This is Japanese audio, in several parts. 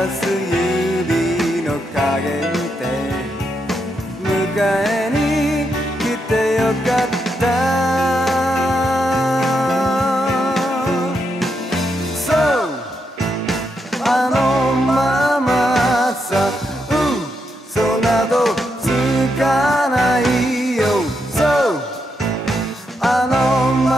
ざす指の影見て迎えに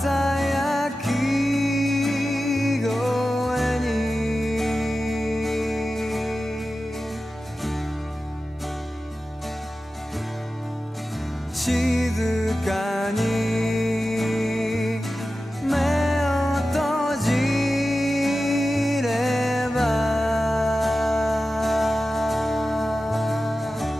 在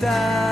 да